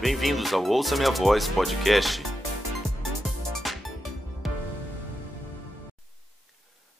Bem-vindos ao Ouça Minha Voz podcast.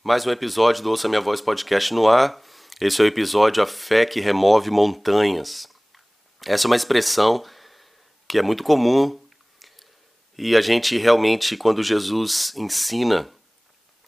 Mais um episódio do Ouça Minha Voz podcast no ar. Esse é o episódio A Fé que Remove Montanhas. Essa é uma expressão que é muito comum e a gente realmente, quando Jesus ensina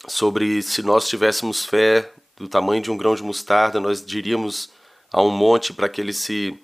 sobre se nós tivéssemos fé do tamanho de um grão de mostarda, nós diríamos a um monte para que ele se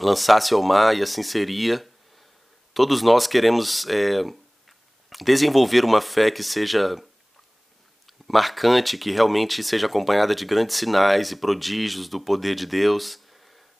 lançasse ao mar e assim seria. Todos nós queremos é, desenvolver uma fé que seja marcante, que realmente seja acompanhada de grandes sinais e prodígios do poder de Deus,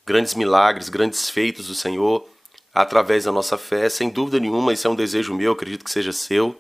grandes milagres, grandes feitos do Senhor através da nossa fé. Sem dúvida nenhuma, isso é um desejo meu, acredito que seja seu.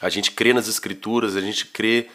A gente crê nas Escrituras, a gente crê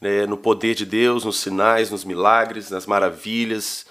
né, no poder de Deus, nos sinais, nos milagres, nas maravilhas,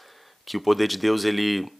que o poder de Deus ele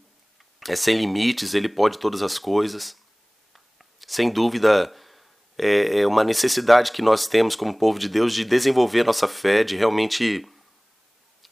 é sem limites, ele pode todas as coisas. Sem dúvida, é, é uma necessidade que nós temos como povo de Deus de desenvolver nossa fé, de realmente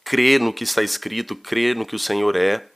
crer no que está escrito, crer no que o Senhor é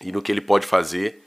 e no que ele pode fazer.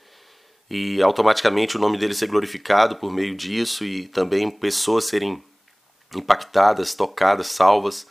E automaticamente o nome dele ser glorificado por meio disso e também pessoas serem impactadas, tocadas, salvas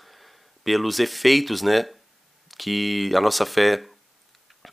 pelos efeitos, né, que a nossa fé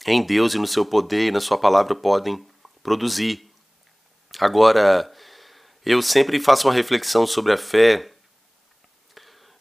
em Deus e no seu poder e na sua palavra podem produzir. Agora, eu sempre faço uma reflexão sobre a fé.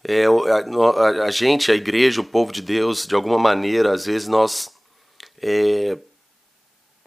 É, a, a, gente, a igreja, o povo de Deus, de alguma maneira, às vezes nós é,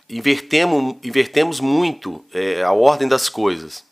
invertemos, invertemos muito é, a ordem das coisas.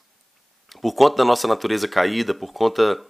Por conta da nossa natureza caída, por conta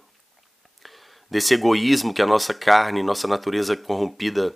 desse egoísmo que a nossa carne, nossa natureza corrompida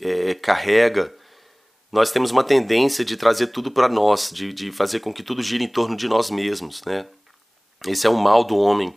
é, carrega, nós temos uma tendência de trazer tudo para nós, de, de fazer com que tudo gire em torno de nós mesmos. Né? Esse é o mal do homem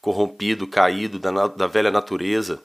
corrompido, caído, da, da velha natureza.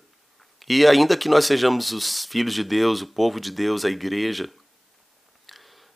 E ainda que nós sejamos os filhos de Deus, o povo de Deus, a igreja,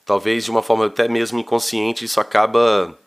talvez de uma forma até mesmo inconsciente, isso acaba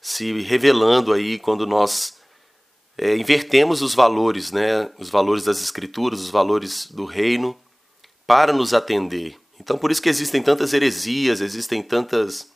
se revelando aí quando nós é, invertemos os valores, né, os valores das escrituras, os valores do reino, para nos atender. Então, por isso que existem tantas heresias, existem tantas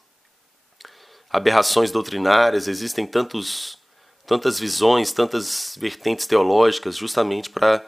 aberrações doutrinárias, existem tantos, tantas visões, tantas vertentes teológicas, justamente para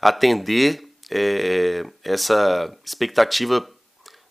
atender é, essa expectativa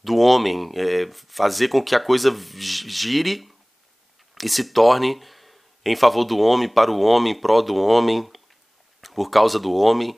do homem, é, fazer com que a coisa gire e se torne em favor do homem, para o homem, em prol do homem, por causa do homem.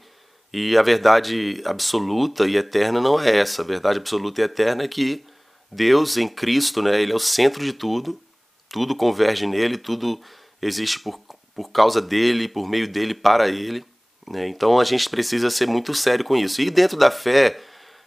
E a verdade absoluta e eterna não é essa. A verdade absoluta e eterna é que Deus em Cristo, né, ele é o centro de tudo, tudo converge nele, tudo existe por, por causa dele, por meio dele, para ele. Né? Então a gente precisa ser muito sério com isso. E dentro da fé,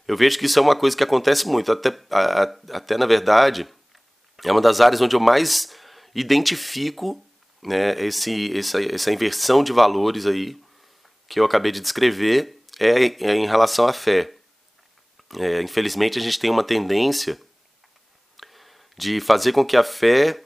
eu vejo que isso é uma coisa que acontece muito. Até, a, até na verdade, é uma das áreas onde eu mais identifico né, esse, essa, essa inversão de valores aí que eu acabei de descrever é, é em relação à fé. É, infelizmente a gente tem uma tendência de fazer com que a fé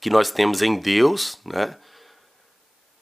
que nós temos em Deus, né,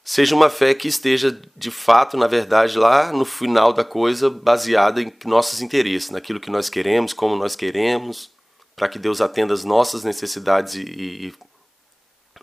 seja uma fé que esteja de fato, na verdade, lá no final da coisa, baseada em nossos interesses, naquilo que nós queremos, como nós queremos, para que Deus atenda as nossas necessidades e, e,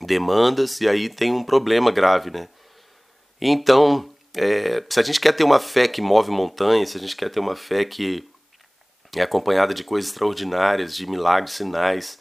demandas, e aí tem um problema grave, né? Então, é, se a gente quer ter uma fé que move montanhas, se a gente quer ter uma fé que é acompanhada de coisas extraordinárias, de milagres, sinais,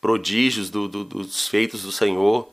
prodígios do, do, dos feitos do Senhor,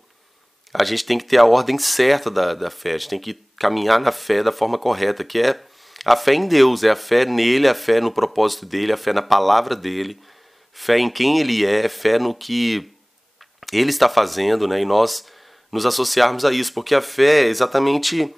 a gente tem que ter a ordem certa da, da fé, a gente tem que caminhar na fé da forma correta, que é a fé em Deus, é a fé nele, a fé no propósito dele, a fé na palavra dele, fé em quem ele é, fé no que ele está fazendo, né? E nós nos associarmos a isso, porque a fé é exatamente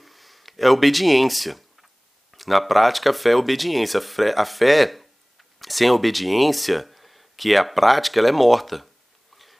é obediência. Na prática, a fé é obediência. A fé, sem a obediência, que é a prática, ela é morta.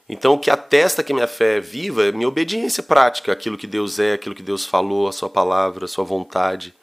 Então, o que atesta que minha fé é viva é minha obediência prática, aquilo que Deus é, aquilo que Deus falou, a sua palavra, a sua vontade.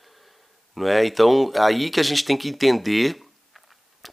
Não é? Então, aí que a gente tem que entender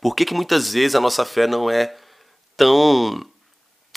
por que, que muitas vezes a nossa fé não é tão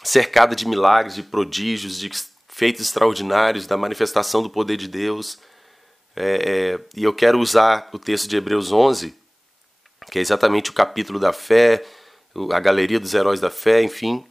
cercada de milagres, de prodígios, de feitos extraordinários, da manifestação do poder de Deus. É, é, e eu quero usar o texto de Hebreus 11, que é exatamente o capítulo da fé, a galeria dos heróis da fé, enfim,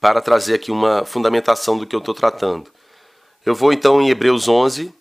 para trazer aqui uma fundamentação do que eu estou tratando. Eu vou então em Hebreus 11,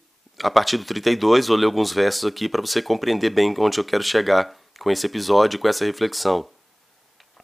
a partir do 32, vou ler alguns versos aqui para você compreender bem onde eu quero chegar com esse episódio, com essa reflexão.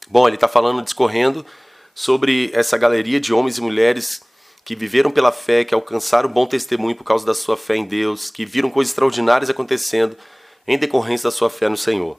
Bom, ele está falando, discorrendo sobre essa galeria de homens e mulheres que viveram pela fé, que alcançaram bom testemunho por causa da sua fé em Deus, que viram coisas extraordinárias acontecendo em decorrência da sua fé no Senhor.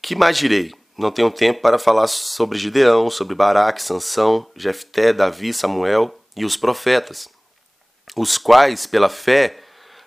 Que mais direi? Não tenho tempo para falar sobre Gideão, sobre Baraque, Sansão, Jefté, Davi, Samuel e os profetas, os quais, pela fé,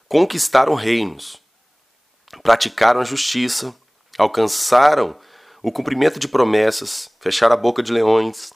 conquistaram reinos, praticaram a justiça, alcançaram o cumprimento de promessas, fecharam a boca de leões,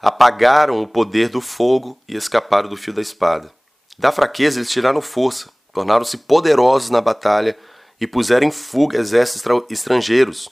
apagaram o poder do fogo e escaparam do fio da espada. Da fraqueza eles tiraram força, tornaram-se poderosos na batalha e puseram em fuga exércitos estrangeiros.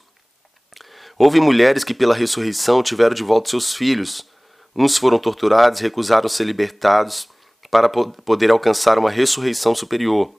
Houve mulheres que, pela ressurreição, tiveram de volta seus filhos. Uns foram torturados e recusaram ser libertados para poder alcançar uma ressurreição superior.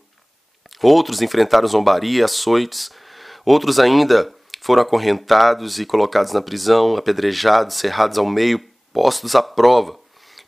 Outros enfrentaram zombaria, açoites. Outros ainda foram acorrentados e colocados na prisão, apedrejados, cerrados ao meio, postos à prova,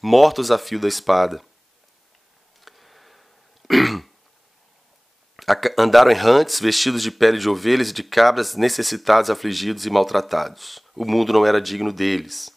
mortos a fio da espada. Andaram errantes, vestidos de pele de ovelhas e de cabras, necessitados, afligidos e maltratados. O mundo não era digno deles.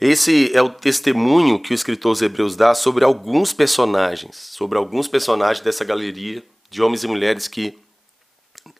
Esse é o testemunho que o escritor dos Hebreus dá sobre alguns personagens, sobre alguns personagens dessa galeria de homens e mulheres que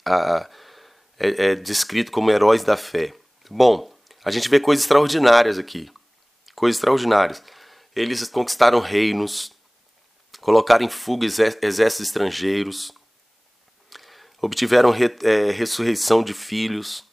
ah, é, é descrito como heróis da fé. Bom, a gente vê coisas extraordinárias aqui, coisas extraordinárias. Eles conquistaram reinos, colocaram em fuga exércitos estrangeiros, obtiveram re, é, ressurreição de filhos,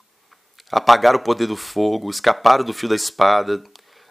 apagaram o poder do fogo, escaparam do fio da espada,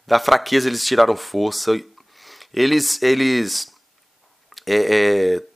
da fraqueza eles tiraram força, eles, eles é, é,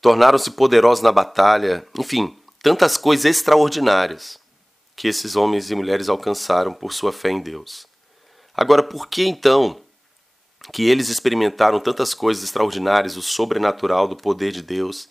tornaram-se poderosos na batalha, enfim, tantas coisas extraordinárias que esses homens e mulheres alcançaram por sua fé em Deus. Agora, por que então que eles experimentaram tantas coisas extraordinárias, o sobrenatural do poder de Deus?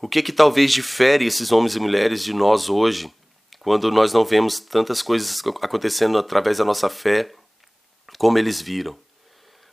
O que que talvez difere esses homens e mulheres de nós hoje, quando nós não vemos tantas coisas acontecendo através da nossa fé como eles viram?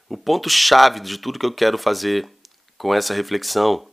O ponto chave de tudo que eu quero fazer com essa reflexão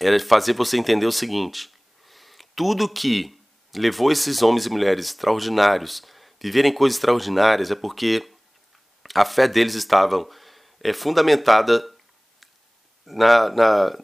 era fazer você entender o seguinte: tudo que levou esses homens e mulheres extraordinários viverem coisas extraordinárias é porque a fé deles estava é, fundamentada na, na,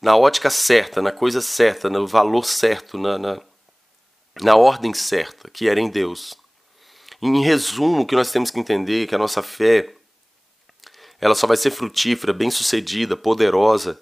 na, ótica certa, na coisa certa, no valor certo, na, na, na ordem certa, que era em Deus. Em resumo, o que nós temos que entender é que a nossa fé ela só vai ser frutífera, bem-sucedida, poderosa,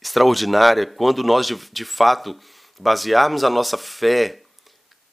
extraordinária, quando nós de, de fato basearmos a nossa fé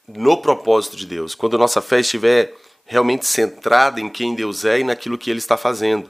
no propósito de Deus, quando a nossa fé estiver realmente centrada em quem Deus é e naquilo que Ele está fazendo.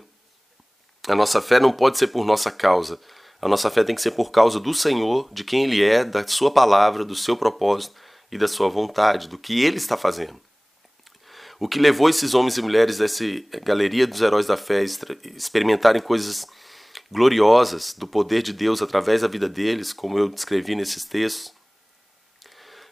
A nossa fé não pode ser por nossa causa. A nossa fé tem que ser por causa do Senhor, de quem Ele é, da Sua palavra, do seu propósito e da Sua vontade, do que Ele está fazendo. O que levou esses homens e mulheres dessa galeria dos heróis da fé a experimentarem coisas gloriosas do poder de Deus através da vida deles, como eu descrevi nesses textos,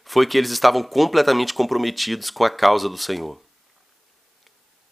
foi que eles estavam completamente comprometidos com a causa do Senhor.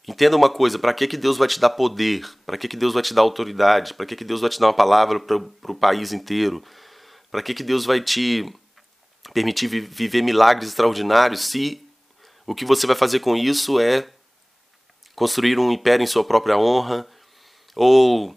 Entenda uma coisa: para que, que Deus vai te dar poder? Para que, que Deus vai te dar autoridade? Para que, que Deus vai te dar uma palavra para o país inteiro? Para que, que Deus vai te permitir viver milagres extraordinários se o que você vai fazer com isso é construir um império em sua própria honra ou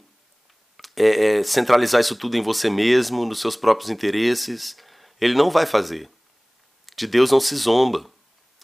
é, é, centralizar isso tudo em você mesmo, nos seus próprios interesses. Ele não vai fazer. De Deus não se zomba.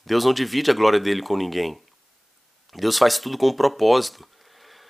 Deus não divide a glória dele com ninguém. Deus faz tudo com um propósito.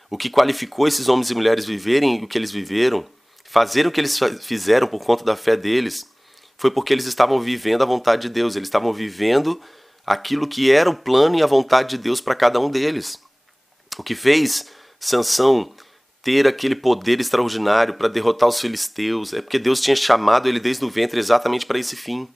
O que qualificou esses homens e mulheres viverem o que eles viveram, fazer o que eles fizeram por conta da fé deles, foi porque eles estavam vivendo a vontade de Deus, eles estavam vivendo aquilo que era o plano e a vontade de Deus para cada um deles. O que fez Sansão ter aquele poder extraordinário para derrotar os filisteus, é porque Deus tinha chamado ele desde o ventre exatamente para esse fim.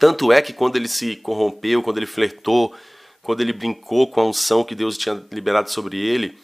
Tanto é que quando ele se corrompeu, quando ele flertou, quando ele brincou com a unção que Deus tinha liberado sobre ele,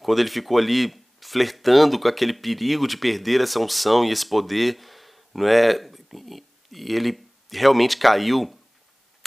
quando ele ficou ali flertando com aquele perigo de perder essa unção e esse poder, não é? E ele realmente caiu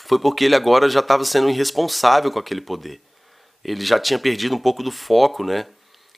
foi porque ele agora já estava sendo irresponsável com aquele poder. Ele já tinha perdido um pouco do foco, né?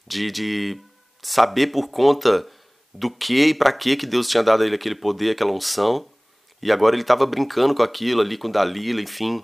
De, de saber por conta do que e para que que Deus tinha dado a ele aquele poder, aquela unção. E agora ele estava brincando com aquilo ali, com Dalila, enfim.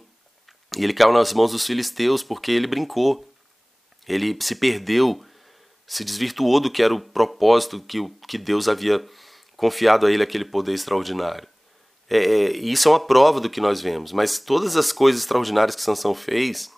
E ele caiu nas mãos dos filisteus porque ele brincou. Ele se perdeu, se desvirtuou do que era o propósito que, que Deus havia confiado a ele aquele poder extraordinário. É, é, isso é uma prova do que nós vemos, mas todas as coisas extraordinárias que Sansão fez,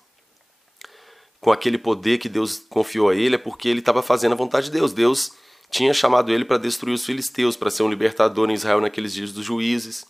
com aquele poder que Deus confiou a ele, é porque ele estava fazendo a vontade de Deus. Deus tinha chamado ele para destruir os filisteus, para ser um libertador em Israel naqueles dias dos juízes.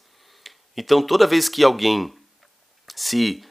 Então, toda vez que alguém se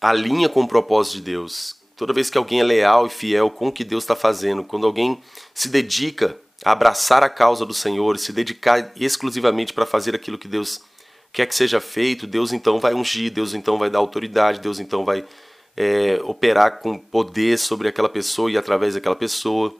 alinha com o propósito de Deus, toda vez que alguém é leal e fiel com o que Deus está fazendo, quando alguém se dedica a abraçar a causa do Senhor, se dedicar exclusivamente para fazer aquilo que Deus quer que seja feito, Deus então vai ungir, Deus então vai dar autoridade, Deus então vai é, operar com poder sobre aquela pessoa e através daquela pessoa.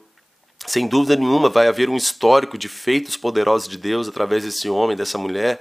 Sem dúvida nenhuma, vai haver um histórico de feitos poderosos de Deus através desse homem, dessa mulher,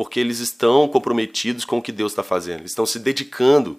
porque eles estão comprometidos com o que Deus está fazendo, eles estão se dedicando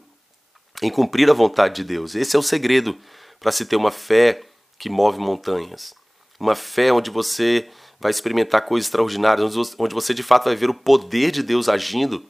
em cumprir a vontade de Deus. Esse é o segredo para se ter uma fé que move montanhas uma fé onde você vai experimentar coisas extraordinárias, onde você de fato vai ver o poder de Deus agindo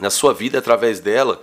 na sua vida através dela,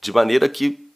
de maneira que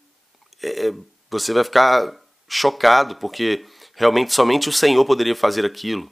é, você vai ficar chocado, porque realmente somente o Senhor poderia fazer aquilo,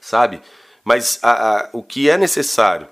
sabe? Mas a, a, o que é necessário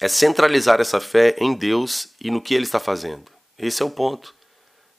é centralizar essa fé em Deus e no que Ele está fazendo. Esse é o ponto.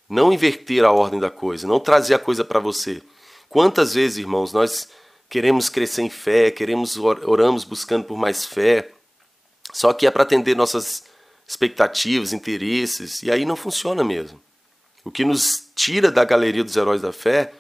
Não inverter a ordem da coisa, não trazer a coisa para você. Quantas vezes, irmãos, nós queremos crescer em fé, queremos oramos buscando por mais fé, só que é para atender nossas expectativas, interesses, e aí não funciona mesmo. O que nos tira da galeria dos heróis da fé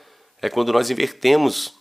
é quando nós invertemos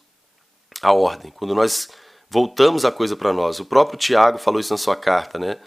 a ordem, quando nós voltamos a coisa para nós. O próprio Tiago falou isso na sua carta, né?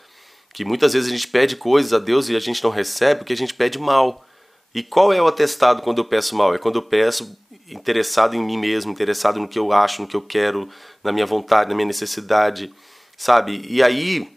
Que muitas vezes a gente pede coisas a Deus e a gente não recebe porque a gente pede mal. E qual é o atestado quando eu peço mal? É quando eu peço interessado em mim mesmo, interessado no que eu acho, no que eu quero, na minha vontade, na minha necessidade, sabe? E aí,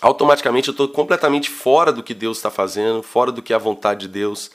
automaticamente, eu estou completamente fora do que Deus está fazendo, fora do que é a vontade de Deus.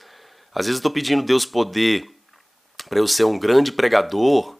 Às vezes, eu estou pedindo Deus poder para eu ser um grande pregador,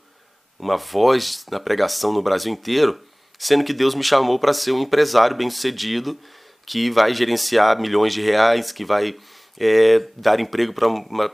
uma voz na pregação no Brasil inteiro, sendo que Deus me chamou para ser um empresário bem-sucedido que vai gerenciar milhões de reais, que vai é, dar emprego para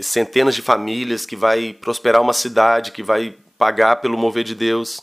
centenas de famílias, que vai prosperar uma cidade, que vai pagar pelo mover de Deus.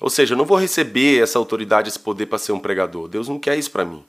Ou seja, eu não vou receber essa autoridade, esse poder para ser um pregador. Deus não quer isso para mim.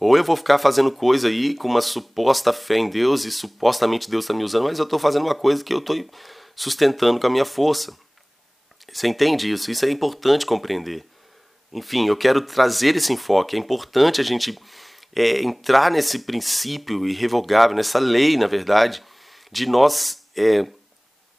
Ou eu vou ficar fazendo coisa aí com uma suposta fé em Deus e supostamente Deus está me usando, mas eu estou fazendo uma coisa que eu estou sustentando com a minha força. Você entende isso? Isso é importante compreender. Enfim, eu quero trazer esse enfoque. É importante a gente é, entrar nesse princípio irrevogável, nessa lei, na verdade, de nós é,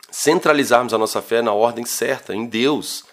centralizarmos a nossa fé na ordem certa, em Deus,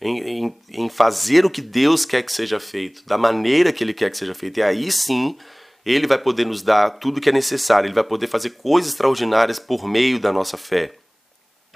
em, em, em, fazer o que Deus quer que seja feito, da maneira que Ele quer que seja feito. E aí sim, Ele vai poder nos dar tudo que é necessário, Ele vai poder fazer coisas extraordinárias por meio da nossa fé.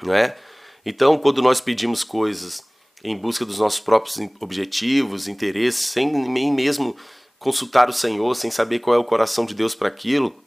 Não é? Então, quando nós pedimos coisas em busca dos nossos próprios objetivos, interesses, sem nem mesmo consultar o Senhor, sem saber qual é o coração de Deus para aquilo,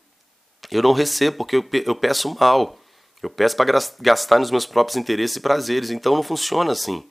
eu não recebo porque eu peço mal. Eu peço para gastar nos meus próprios interesses e prazeres. Então não funciona assim.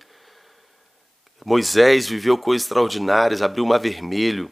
Moisés viveu coisas extraordinárias, abriu o mar vermelho,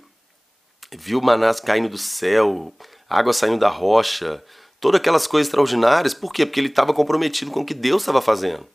viu manás caindo do céu, água saindo da rocha, todas aquelas coisas extraordinárias. Por quê? Porque ele estava comprometido com o que Deus estava fazendo.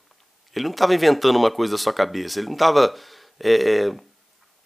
Ele não estava inventando uma coisa da sua cabeça. Ele não estava é, é,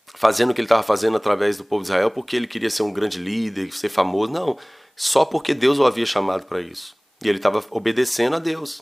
fazendo o que ele estava fazendo através do povo de Israel porque ele queria ser um grande líder, ser famoso. Não só porque Deus o havia chamado para isso. E ele estava obedecendo a Deus.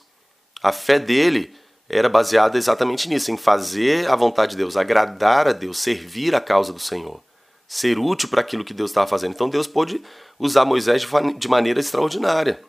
A fé dele era baseada exatamente nisso, em fazer a vontade de Deus, agradar a Deus, servir a causa do Senhor, ser útil para aquilo que Deus estava fazendo. Então Deus pôde usar Moisés de maneira extraordinária.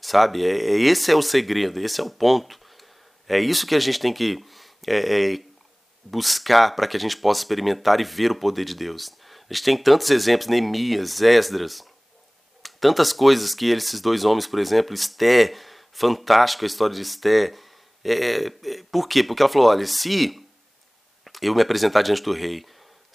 Sabe? É, é, esse é o segredo, esse é o ponto. É isso que a gente tem que é, é, buscar para que a gente possa experimentar e ver o poder de Deus. A gente tem tantos exemplos, Neemias, Esdras, tantas coisas que esses dois homens, por exemplo, Esté, fantástico a história de Esté. É, é, por quê? Porque ela falou: olha, se eu me apresentar diante do rei,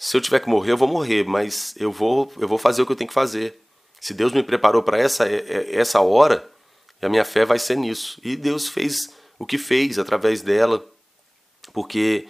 Se eu tiver que morrer, eu vou morrer, mas eu vou, eu vou fazer o que eu tenho que fazer. Se Deus me preparou para essa, é, é, essa hora, a minha fé vai ser nisso. E Deus fez o que fez através dela, porque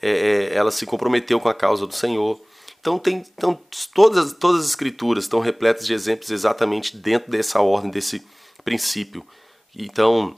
é, é, ela se comprometeu com a causa do Senhor. Então, tem, então todas, todas as escrituras estão repletas de exemplos exatamente dentro dessa ordem, desse princípio. Então,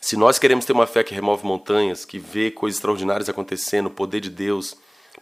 se nós queremos ter uma fé que remove montanhas, que vê coisas extraordinárias acontecendo, o poder de Deus,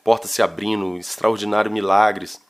portas se abrindo, extraordinários milagres,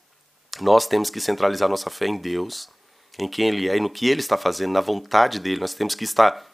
nós temos que centralizar nossa fé em Deus, em quem Ele é e no que Ele está fazendo, na vontade dele. Nós temos que estar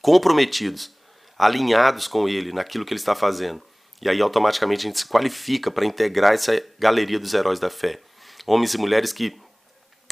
comprometidos, alinhados com Ele, naquilo que Ele está fazendo. E aí automaticamente a gente se qualifica para integrar essa galeria dos heróis da fé. Homens e mulheres que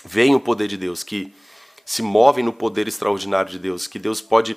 veem o poder de Deus, que se movem no poder extraordinário de Deus, que Deus pode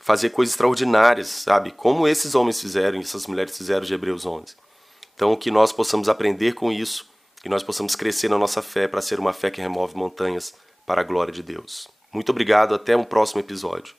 fazer coisas extraordinárias, sabe? Como esses homens fizeram e essas mulheres fizeram de Hebreus 11. Então, que nós possamos aprender com isso, que nós possamos crescer na nossa fé para ser uma fé que remove montanhas para a glória de Deus. Muito obrigado, até um próximo episódio.